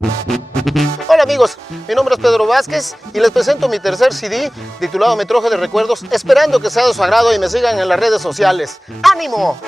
Hola amigos, mi nombre es Pedro Vázquez y les presento mi tercer CD titulado Me Troje de Recuerdos, esperando que sea de su agrado y me sigan en las redes sociales. ¡Ánimo!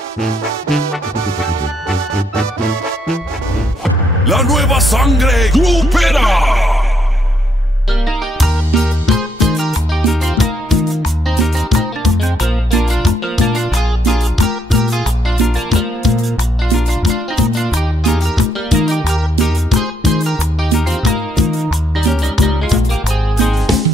La nueva sangre grupera.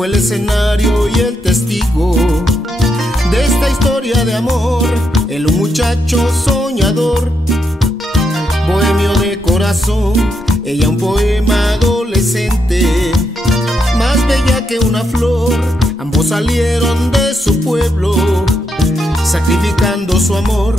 Fue el escenario y el testigo de esta historia de amor. El muchacho soñador, bohemio de corazón, ella un poema adolescente, más bella que una flor. Ambos salieron de su pueblo, sacrificando su amor,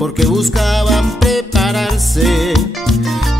porque buscaban prepararse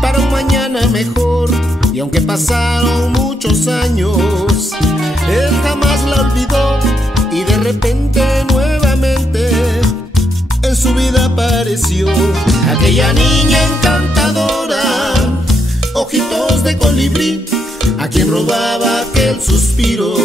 para un mañana mejor. Y aunque pasaron muchos años, él jamás la olvidó y de repente nuevamente en su vida apareció aquella niña encantadora, ojitos de colibrí, a quien robaba aquel suspiro.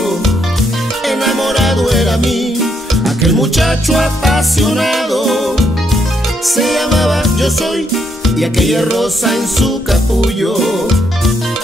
Enamorado era mí, aquel muchacho apasionado, se llamaba Yo Soy y aquella rosa en su capullo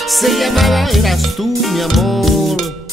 se llamaba Eras tú mi amor.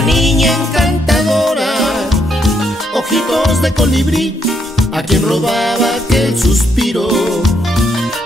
Niña encantadora, ojitos de colibrí, a quien robaba aquel suspiro.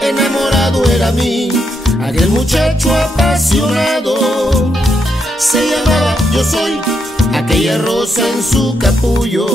Enamorado era mí, aquel muchacho apasionado. Se llamaba Yo Soy, aquella rosa en su capullo.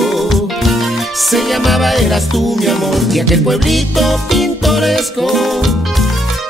Se llamaba Eras tú mi amor, y aquel pueblito pintoresco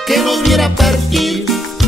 que nos viera partir.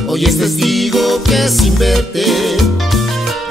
Hoy es testigo que sin verte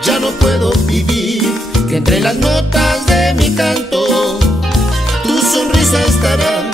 ya no puedo vivir, que entre las notas de mi canto tu sonrisa estará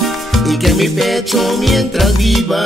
y que en mi pecho mientras viva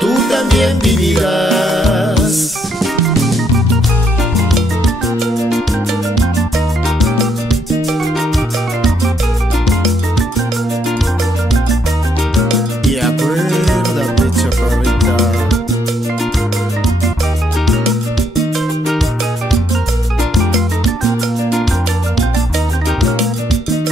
tú también vivirás.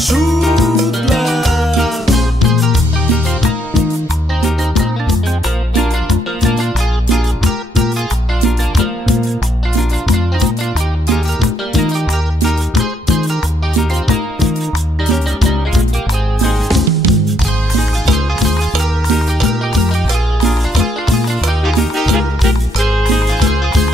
Shoot!